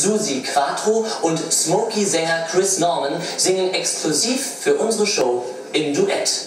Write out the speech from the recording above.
Susi Quattro und Smokey-Sänger Chris Norman singen exklusiv für unsere Show im Duett.